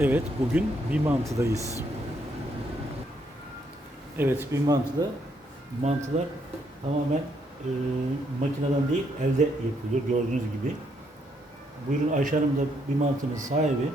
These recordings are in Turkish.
Evet, bugün bir mantıdayız. Evet, bir mantıda mantılar tamamen e, makineden değil, elde yapılıyor gördüğünüz gibi. Buyurun Ayşe Hanım da bir mantının sahibi.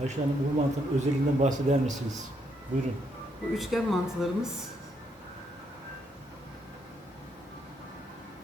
Ayşe Hanım bu mantının özelliğinden bahseder misiniz? Buyurun. Bu üçgen mantılarımız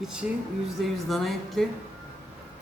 içi yüzde yüz dana etli,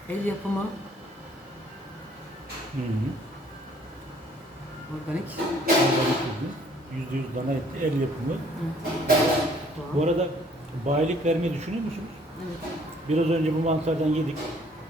el yapımı, Hı hı. Organik. Yüzde yüz dana etli, el yapımı. Bu Doğal. arada bayilik vermeyi düşünüyor musunuz? Evet. Biraz önce bu mantardan yedik.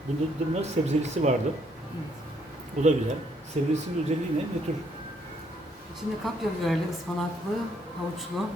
Bunda da sebzelisi vardı. evet. O da güzel. Sebzelisinin özelliği ne? Ne tür? İçinde kapya biberli, ıspanaklı, havuçlu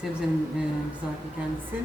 sebzenin e, kızartma kendisi.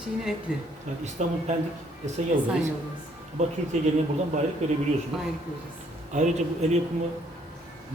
İçi yine etli. Yani İstanbul Pendik Esenyurt'tayız. Esenyurt'dayız. Ama Türkiye geneline buradan bayilik verebiliyorsunuz. Bayılık veririz. Ayrıca bu el yapımı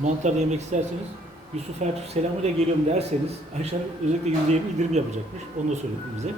mantar yemek isterseniz Yusuf Ertuğ selamıyla geliyorum derseniz Ayşe Hanım özellikle %20 indirim yapacakmış. Onu da söyledi bize.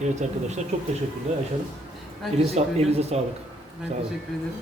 Evet arkadaşlar çok teşekkürler Ayşe Hanım. Ben Elinize, ederim. elinize sağlık. Ben Sağ olun. teşekkür ederim.